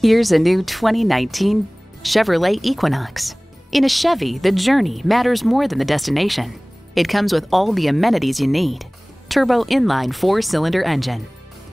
Here's a new 2019 Chevrolet Equinox. In a Chevy, the journey matters more than the destination. It comes with all the amenities you need. Turbo inline four-cylinder engine,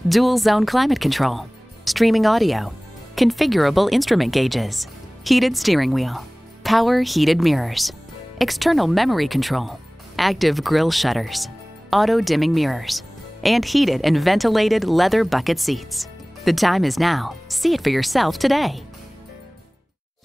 dual zone climate control, streaming audio, configurable instrument gauges, heated steering wheel, power heated mirrors, external memory control, active grille shutters, auto dimming mirrors, and heated and ventilated leather bucket seats. The time is now. See it for yourself today.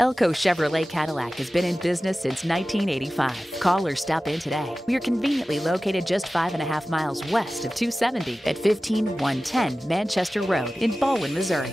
ELCO Chevrolet Cadillac has been in business since 1985. Call or stop in today. We are conveniently located just five and a half miles west of 270 at 15110 Manchester Road in Ballwin, Missouri.